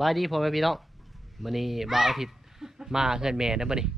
บายดีพ่อแม่พี่น้องมื้อนี้บ่าวอาทิตย์มาเฮือนแม่นะมื้อนี้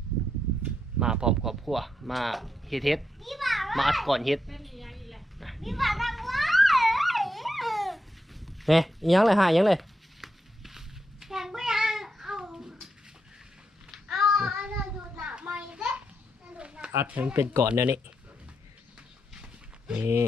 มาพร้อมครอบครัวมาเฮ็ดเฮ็ดมาอัดก่อนเฮ็ดมีฝาดังว้าแม่อิหยังเลยหาอิหยังเลยแข่งไปยังเอาเอาเอาเดินดูดหนาใหม่เด้เดินดูดหนาอัดให้มันเป็นก่อนเดี๋ยวนี้นี่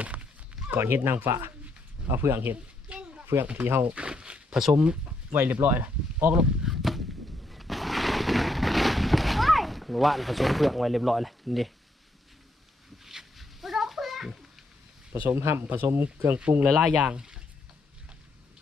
ก่อนเฮ็ดนางฟ้าเอาเฟืองเฮ็ดเก่งแบบเฟืองที่เฮาผสม ไว้เรียบร้อยแล้วออกลูกโอ้ยหรือว่าผสมเฟืองไว้เรียบร้อยแล้วนี่กูร้องเพื่อนผสมห้ำผสมเครื่องปรุงหลายๆอย่าง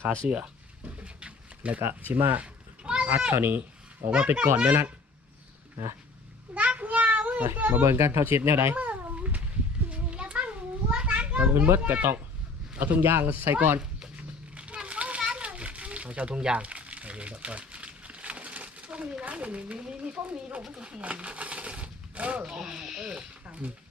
ขาเสื้อ แล้วก็ชิมาอัดเท่านี้ ออกมาเป็นก่อนเดี๋ยวนั้นดักยาวมือไปเจอมาเบิ่งกันเท่าเช็ดแนวใดมืออย่าปังหัวตาก่อนอื่นเบิดก็ต้องเอาทุ่งยางใส่ก่อน นั่งป้องกันหน่อย เอาเจ้าทุ่งยางใส่นี่ก่อนพวกนี้นะมีมีมีมีพวกนี้ลูกมันจะเทียนเออ เออเออสั่ง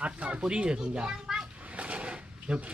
อัดเขาพอดีเลยทุ่งยางยังไป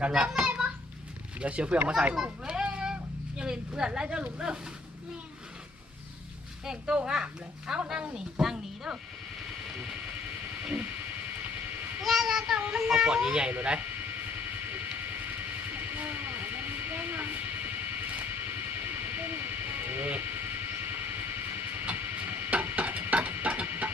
กันละได้ปะเดี๋ยวเชื้อเฟืองมาใส่ลูกแล้วอย่าเล่นเพื่อนไล่เจ้าลูกเด้อแม่แต่งโตงามเลย เอานั่งนี่นั่งนี่เด้อเนี่ยจะต้องมันเอาก่อนใหญ่ๆเลยได้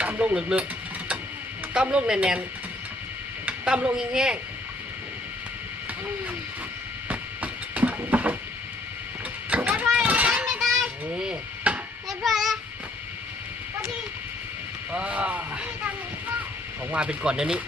ตำลงลึกๆตำลงแน่นๆตำลงแห้งเรียบร้อยแล้วไม่ได้ๆนี่เรียบร้อยแล้วพอดีอ้าที่ทำนี้ก็ออกมาเป็นก่อนเดี๋ยวนี้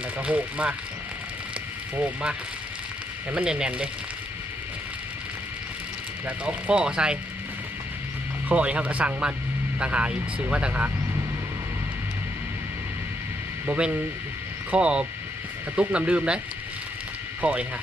แล้วก็ โหบมาโหบมาให้มันแน่นๆเด้แล้วก็เอาข้อใส่ข้อนี่ครับสั่งมาต่างหากอีกซื้อมาต่างหากบเป็นข้อกระตุกน้ำดื่มได้ข้อนี่ฮะ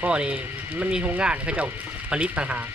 ข้อนี่มันมีโรงงานเขาเจ้าผลิตต่างหาก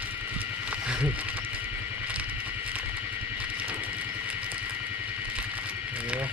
นี่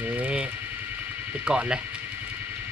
นี่ปิด ก่อนเลย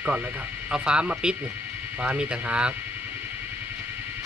ก่อนเลยครับ เอาฟ้ามาปิดนี่ฟ้ามีต่างหาก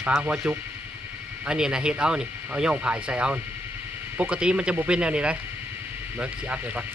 ฟ้าหัวจุก อันนี้นะเฮ็ดเอานี่ เอาย่องผายใส่เอา ปกติมันจะบ่เป็นแนวนี้เลยเบิกขี้อัพเลยก่อน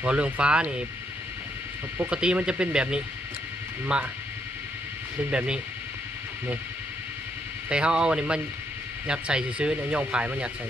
พอเรื่องฟ้านี่ ปกติมันจะเป็นแบบนี้ มา เป็นแบบนี้ นี่ แต่เขาเอาอันนี้มันยัดใส่ซื้อเนี่ยย่องผายมันยัดใส่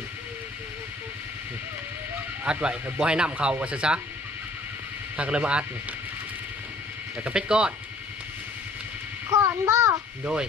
อัดไว้แล้วบ่ให้น้ำเขาว่าซะซะถ้าก็เลยมาอัดนี่แล้วก็เป็ดก้อนขอนบ่โดย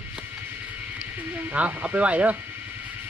เอาเอาไปไว้เด้อ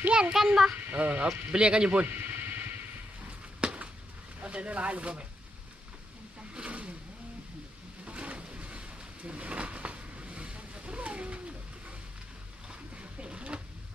เรียนกันบ่เออเอาไปเรียกกันอยู่พุ่นเอาใส่ได้ร้ายหรือเปล่าแม่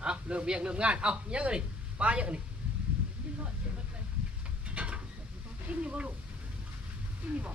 เอาเริ่มเรียกเริ่มงานเอาเยอะเลยปลาเยอะเลย กินอยู่บ่ลูกกินอยู่บ่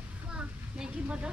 ยังกินบ่เด้อ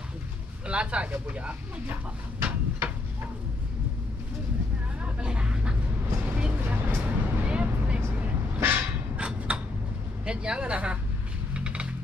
ร้านชายกับปุยาไม่จับบ่เฮ็ดหยังกันนะฮะ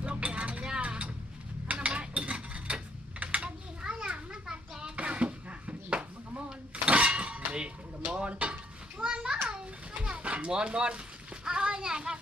ลกยายาอนามัยบางทีเขาอยากมาตัดแกะกันค่ะนี่มันก็มอนนี่มอนม้วนบ่เขาอยากมอนมอนเอาอยากตัด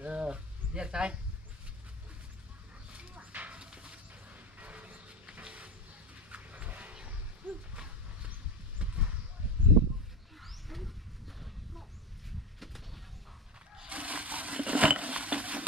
เออเรียกใช้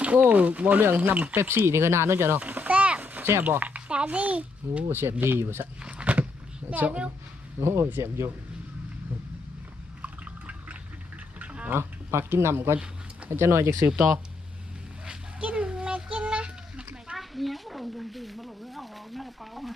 โอ้บ่เรื่องนำเป๊ปซี่นี่ก็นานเนาะจ้ะเนาะแซ่บแซ่บบ่แซ่บดีโอ้เสียบดีบ่ซะแซ่บอยู่โอ้เสียบอยู่เอาปักกินนำก่อน ให้จะหน่อยจะสืบต่อ กินไหมกินไหมเนี่ยก็ลงดื่มๆมาหลงเอาออกหน้ากระเป๋าค่ะ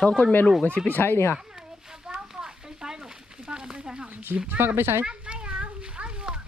สองคนแม่ลูกกันสิไปใช้นี่ค่ะหน่อยกระเป๋าก่อนไปใช้หรอกที่พากันไปใช้หางสิพากันไปใช้ท่านไปเอาเอาหยวก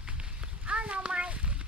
เอาหน่อไม้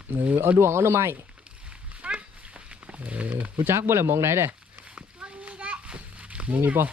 เออเอาดวงเอาหน่อไม้เออรู้จักบ่แหละมองได้เด้มันมีได้มึงนี่บ่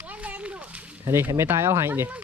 แค่เล่นดูให้ดิให้แม่ตายเอาให้ดิมันไตอยู่ใ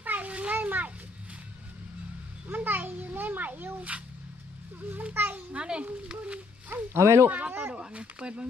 เอาไหมลูกว่าตัวโดดเนี่ยเปิดมัน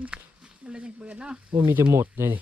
มันเลยยังเปิดเนาะว่ามีแต่หมดเลยนี่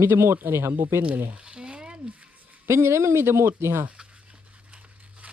มีแต่หมดอันนี้ครับบ่เป็นอันนี้เป็นเป็นอยังไงมันมีแต่หมดนี่ฮะ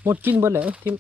หมดกินเบิดเลยเอ้ยทิม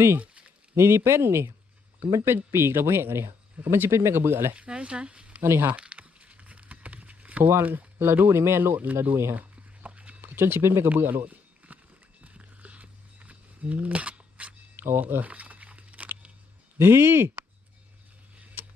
นี่นี่นี่เป็นนี่ มันเป็นปีกแล้วบ่แห้งอันนี้ก็มันสิเป็นแมงกระเบื่อเลยใช่ใช่อันนี้ฮะเพราะว่าเราดูนี่แม่นโลดเราดูนี่ฮะจนสิเป็นแมงกระเบื่อโลดอืมเอาออกเออ ดี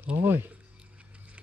โอ้ย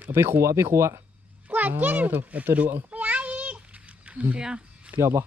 เอาไปขัวเอาไปขัวกว่ากินอ้าวตัวเอาตัวดวงไม่ได้อีกโอเคอะเกี่ยวปะ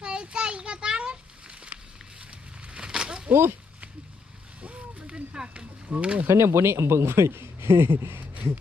ใส่ใจกระตังโอ้ยมันเป็นผักโอ้ยเขาเนี่ยบนนี้อำเบิงเลย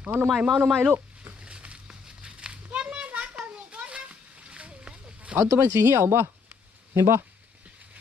เอาหน่อไม้มาเอาหน่อไม้ลูกแค่แม่รักตัวนี้ก็นะเอาตัวมันสีเหี่ยวบ่นี่บ่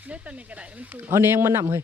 เลือดตัวนี้กระไดมันสูงเอาแหนงมันนำเฮ้ย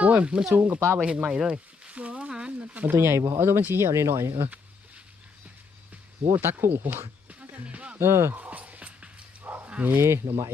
โอ้ยมันสูงกับปลาไปเห็นใหม่เลยบัวหันมันเอาตัวใหญ่บ่เอาตัวมันสีเหี่ยวหน่อยๆนี่เออโอ้ตัดคุ้งโหเอาจะมีบ่เออนี่หน่อไม้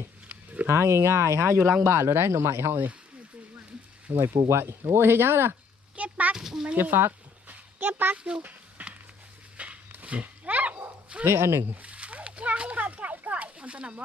หาง่ายๆหาอยู่หลังบ้านเราได้หน่อไม้เฮานี่ไม่ปลูกไว้หน่อไม้ปลูกไว้โอ้ยเฮ็ดหยังนะเก็บปักมันเก็บฟักเก็บปักอยู่เฮ้ยอันหนึ่งใช่ค่ะไก่ก่อยมันจะหนับบ่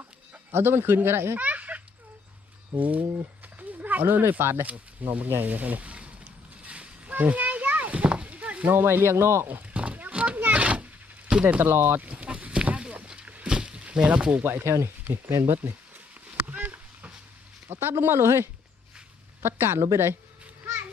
เอาตัวมันคืนก็ได้เฮ้ยโอ้ เอาเลยเลยปาดเลยนอมันใหญ่เลยนี่นอไม้เลี้ยงนอกพี่ได้ตลอด แม่เราปลูกไว้แถวนี่นี่แม่นเบิดนี่เอาตัดลงมาเลยตัดกาดลงไปได้ผ่าน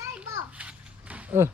เออ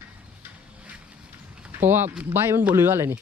เพราะว่าใบมันบ่เหลืออะไรนี่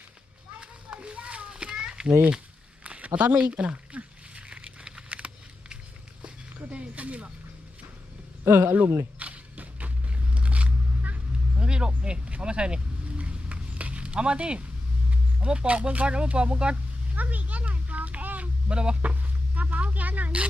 นี่เอาตัดมาอีกนะก็ได้จะมีบ่ เออเอาลุมนี่มันพี่ลูกนี่เอามาใส่นี่เอามาที่เอามาปอกเบิ่งก่อนเอามาปอกเบิ่งก่อนก็มีแค่หน่อยบอกเองบ่ได้บ่กระเป๋าแค่หน่อยนี่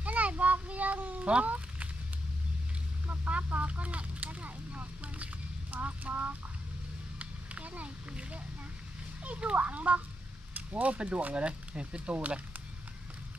แค่หน่อยบอกเรื่องฮะบอกป้าบอกก็หน่อยแค่หน่อยบอกมันบอกบอกแค่หน่อยตีเด้อนะไอ้ดวงบอกโอ้เป็นดวงเลยเด้นี่เป็นตูเลย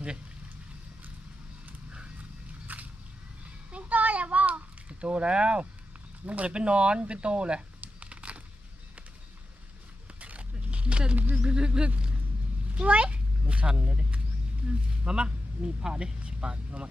นี่ เป็นโตอย่าบอก เป็นตูแล้วมันบ่ได้เป็นนอนเป็นตูเลยจะดึกดึกดึกดึกไว้มันชันเลยดิอืมมามามีผ่าดิสิปาดมาใหม่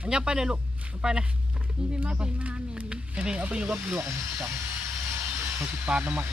อันยับไปเลยลูกมันไปเลยนี่พี่มาพี่มาหาแม่นี่เฮ้ยเอาไปอยู่กับดวงจับเขาสิปาดมาใหม่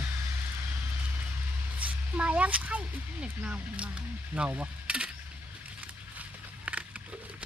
มายังไพ่เด็กเน่ามาเน่าปะ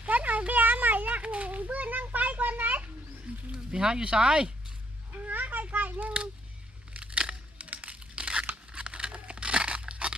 แค่หน่อยเบียร์ใหม่ละเพื่อนนั่งไปก่อนนะ พี่หาอยู่ซ้ายหาไก่ไก่หนึ่ง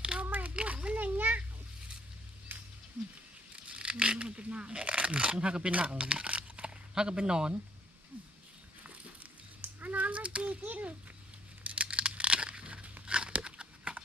เราใหม่ปลูกมันอย่างเงี้ยมันเป็นหน้าอืมมันหาก็เป็นหนังหาก็เป็นนอนเอาน้ำมากีกิน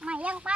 ใหม่ยังไป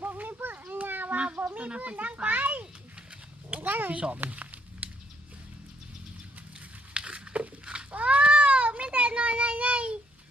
บ่มีเพื่อนงาว่าบ่มีเพื่อนนั่งไปกันหน่อยพี่สอบมัน โอ้ไม่แต่นอนใหญ่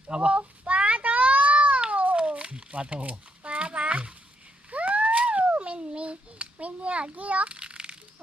เอาๆปะโอ้ปลาโตปลาโทปลาปลาฮู้มันมีมีเนี่ยกี่เหรอ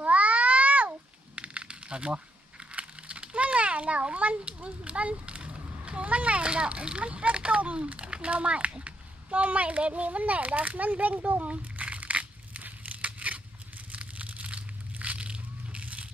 ว้าวหักบ่มันแหน่เดี๋ยวมันมันมันแหน่เดี๋ยวมันเป็นตุ่มหน่อใหม่หน่อใหม่แบบนี้มันแหน่เดี๋ยวมันเป็นตุ่ม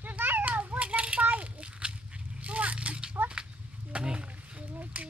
จะได้เราพูดนั่นไปหัวหัวนี่นี่จี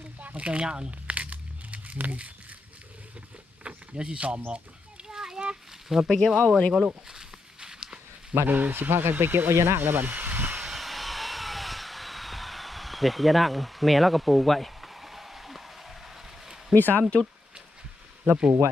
เจ้าหยานี่เดี๋ยวสิสอบบอกเราไปเก็บเอาอันนี้ก็ลูกบัดนี้สิพากันไปเก็บเอายานาคแล้วบัดเดี๋ยวยานาคแม่เราก็ปลูกไว้ มีสามจุดเราปลูกไว้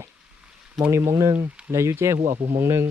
มองนี้มองหนึ่งแล้วยูเจ้หัวผูมองหนึ่ง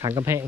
ขางกำแพง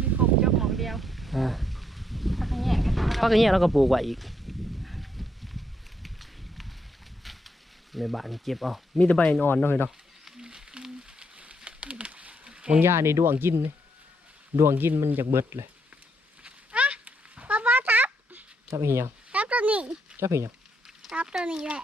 มีครบยกหมองเดียว อ่า ถ้าขยะกัน พัก อย่างเงี้ยเราก็ปลูกไว้อีกในบ้านเก็บเอามีแต่ใบอ่อนๆเนาะเฮ้ยเนาะบางยาในดวงกินนี่ดวงกินมันจากเบิดเลยป้าป้าทับจับอีหยังทับตัวนี้จับอีหยังทับตัวนี้แหละ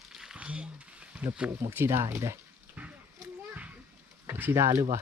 เราปลูกหมักซีดาอีกได้หมักซีดาหรือว่า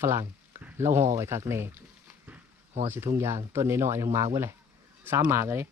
ฝรั่งเราห่อไว้คักแน่ห่อใส่ถุงยางต้นน้อยๆยังมากไว้เลยสามหมากเลย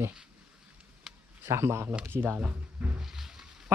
นี่สามหมากเราซีดาเราไป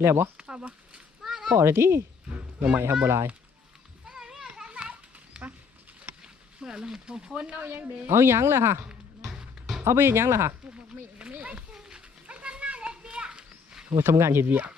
แล้วบ่เอาบ่พ่อเลยที่ยังใหม่ครับโบราณเหมือนมันของคนเอายังเด้เอาหยังเลยค่ะ เอาไปเฮ็ดหยังเลยค่ะปลูกบักหมี่ก็มีโอ้ยทำงานเห็ดเวียก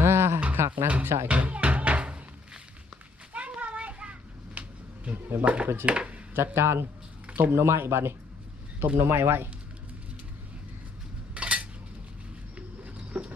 อ่าคักนะทุกชายครับนี่ในบ้านเพิ่นสิจัดการต้มหน้ำไม้บ้านนี้ ต้มหน้ำไม้ไว้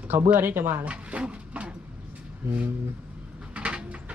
เขาเบื่อที่จะมาเลยอืม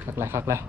คักแล้วคักแล้ว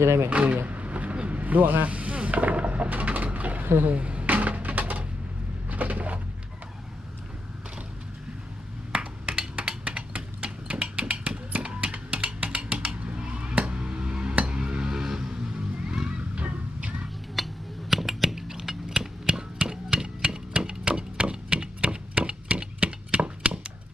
จะได้ไหมอือยังลวกฮะ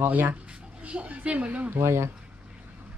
บอกยังซิมึงดูว่ายัง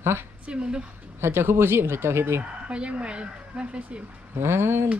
ฮะซิมึงดูถ้าเจ้าคือผู้ชิมถ้าเจ้าเฮ็ดเองพอยังใหม่มาไปซิมอ่าน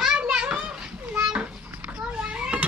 อ้าวหนังหนังเขาหนัง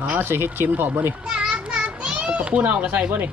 อ๋อใส่เฮ็ดเค็มพอบ่นี่ดาบนาตีกระปูเน่าก็ใส่บ่นี่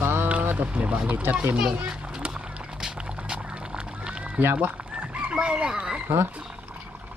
ก็ตบในบ้านเฮ็ดจัดเต็มเลยอยากบ่ไม่หนาฮะ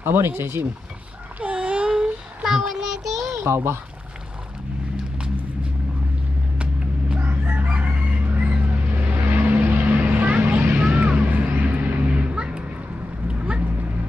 เอาบ่นี่ใส่ชิมอืมเบาวัน นาตีเปล่าบ่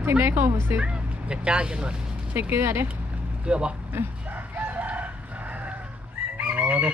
ถึงได้ของผู้ซื้ออยากจ้างจังหน่อยใส่เกลือเด้อเกลือบ่อืมอ๋อเด้อ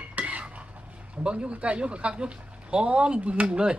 เอาเบิ่งอยู่ใกล้ๆอยู่คักๆอยู่หอมบึ้งเลย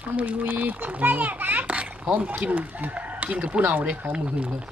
เอามุยหุยไปอย่างนั้นหอมกินกินกับปูเน่าเด้หอมมึงหึงเลย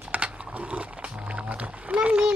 อ๋อเด้อมันมิน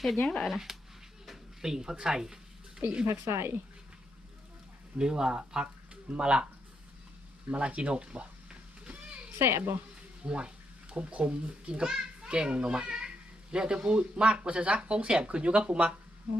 เห็ดยังไงนะปิ่งผักใส่ปีนผักใส่หรือว่าผักมะละมะละกินกบ่แสบบ่ห่วยคมๆกินกับแกงหน่อไม้แล้วแต่ผู้มากกว่าซะซะคงแสบขึ้นอยู่กับผู้มักอ๋อ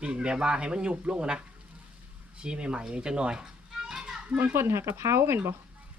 ปิ่งแบบว่าให้มันยุบลงอะนะชี้ใหม่ๆจังหน่อย บางคนหากระเพราเป็นบ่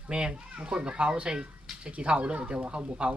แม่นบางคนกับเผาใส่ใส่ขี้เถ้าเลยแต่ว่าเขาบุเผา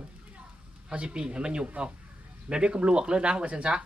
เขาสิปีนให้มันหยุบเอาแบบเดียวกับลวกเลยนะว่าซั่นซะ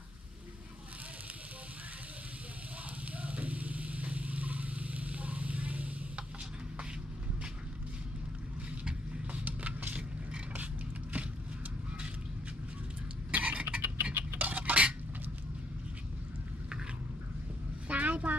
ตายเปล่า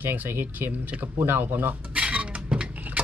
แกง ใส่เห็ดเค็มใส่กับปูเน่าพร้อมเนาะ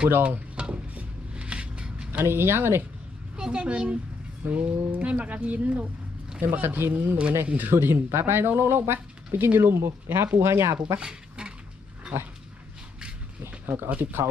ปูดอง อันนี้อีหยังอันนี้ให้ของจะเพิ่ดินนโอ้ให้มากระทินลูกเป็นบักกะทินบ่แม่นได้กินทูดินไปไปลงลงลงไปไปกินอยู่ลุมพูไปหาปูหายาพูไปไปนี่เราก็เอาติบเขา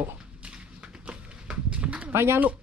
ไปยังลูก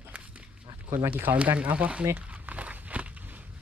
อะทุกคนมากินข้าวกันเอาพอแม่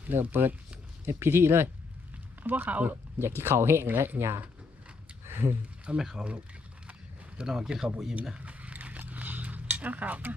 เริ่มเปิดเฮ็ดพิธีเลยเอาบ่เขาลูก อยากกินข้าวแห้งแล้วยาถ้าไม่เขาลูกจะนอนกินข้าวบุอิ่มนะเอาเขาอะ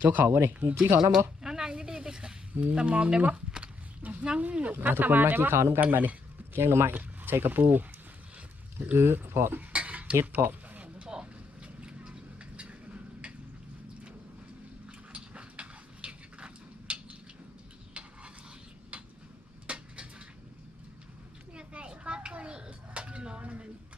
เจ้าข้าวบ่นี่กินข้าวแล้วบ่เอานั่งดีๆดิค่ะอืตะมอมได้บ่นั่งนี่ลูกอะทุกคนมากินข้าวน้ำกันมาดิแกงหน่อไม้ใส่กระปูอื้อพร้อมเฮ็ดพร้อม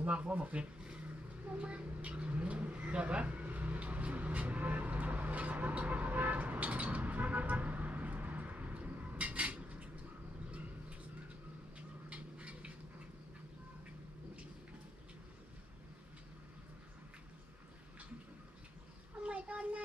ผมมากว่าหมกเป็ด บ่มา เจ็บไหม ทำไม ตอนใน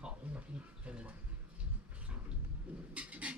ของแบบนี้เป็นหมด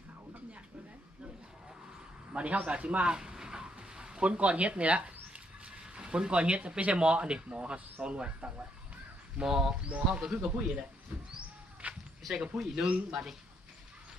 เขาคำหยาบเลยนะบัดนี้เฮากะสิมาคนก่อนเฮ็ดนี่แหละคนก่อนเฮ็ดไม่ใช่หมออันนี้หมอเขาสองหน่วยตั้งไว้หมอหมอเฮาก็คือกับผู้หญิงแหละไม่ใช่กับผู้หญิงหนึ่งบัดนี้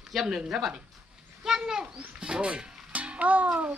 เกี่ยมหนึ่งแล้วบัดนี้ยันหนึ่งโอ้ย โอ้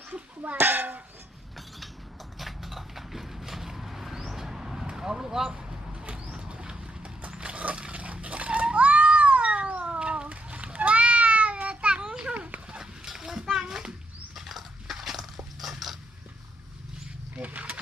คิดว่าเอาลูกออกโอ้ว้าวเรือตังเรือตัง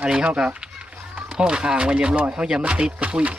อันนี้เฮาก็ห้องคางไว้เรียบร้อยเฮาอย่ามาติดกับผู้หญิง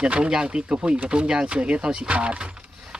อย่าทุงยางติดกับผู้หญิงกับทุงยางเสือเฮ็ดเฮาสิขาด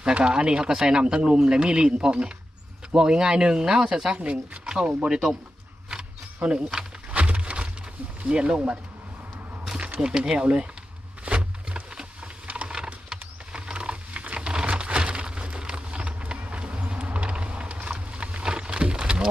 แล้วก็อันนี้เฮาก็ใส่น้ำทั้งลุมและมีลีนพร้อมนี่ บอกง่ายๆหนึ่งนะซะซะหนึ่งเข้าบริตมเฮาหนึ่งเลียนลงบัดเลียนเป็นแถวเลย โอ้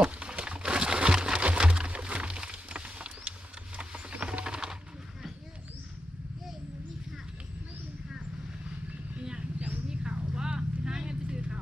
เนี่ยจะมีเขาว่าที่ห้างจะซื้อเขา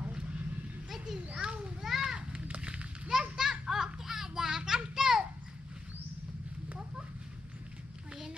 ไม่ถือเอาเลิกเลิกตักออกจากอย่ากันเตอโอ้โหไปยังไง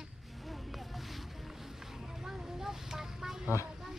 ระวังนกปัดไประวัง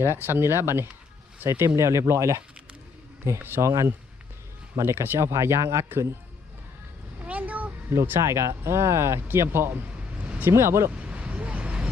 นี่แหละซ้ำนี่แหละบัดนี้ใส่เต็มแล้วเรียบร้อยแล้วนี่สองอันบัดนี้ก็สิเอาผ้ายางอัดขึ้นเรียนดูลูกชายก็เออเกียมพร้อมสิเมื่อบ่ลูก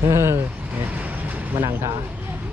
เออนี่มานั่งทา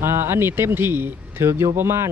อ่าอันนี้เต็มที่ถืออยู่ประมาณ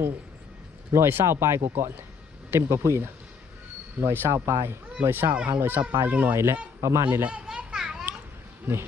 ร้อยเศร้าปลายกว่าก่อน เต็มกว่าผู้อีกนะร้อยเศร้าปลายร้อยเศร้าห้าร้อยเศร้าปลายจังหน่อยแหละประมาณนี้แหละได้ตาได้นี่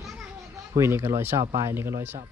ผู้อีนี่ก็ร้อยเศร้าปลายนี่ก็ร้อยเศร้า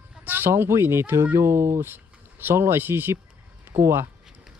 สองผู้อีนี่ถืออยู่ สองร้อยสี่สิบกว่า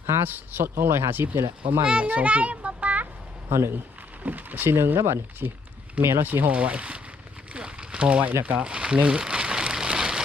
ห้าสองร้อยห้าสิบนี่แหละประมาณแม่นี้หนูสองได้ผู้ป๊าป๊าเอาหนึ่งสีหนึ่งแล้วบัดนี้สิแม่เราสีห่อไว้ห่อไว้แล้วก็หนึ่ง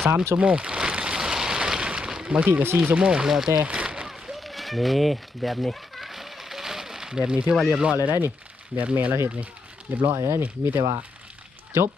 สามชั่วโมงบางทีก็สี่ชั่วโมงแล้วแต่นี่แบบนี้ แบบนี้ถือว่าเรียบร้อยเลยได้นี่ แบบแม่เราเห็นนี่เรียบร้อยเลยได้นี่มีแต่ว่าจบ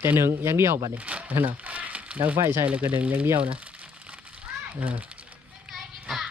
แต่หนึ่งอย่างเดียวบัดนี้นั่นนะดังไฟใส่แล้วก็หนึ่งอย่างเดียวนะเอออะ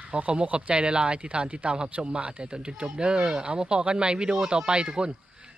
ขอขอบคุณขอบใจหลายๆที่ทานที่ตามรับชมมา แต่จนจนจบเด้อเอามาพอกันใหม่วิดีโอต่อไปทุกคน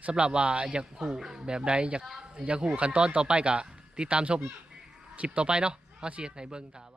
สำหรับว่าอยากหูแบบใดอยากอยากหูขั้นตอนต่อไปกะติดตามชมคลิปต่อไปเนาะเขาเสียในเบิ้งตาว่า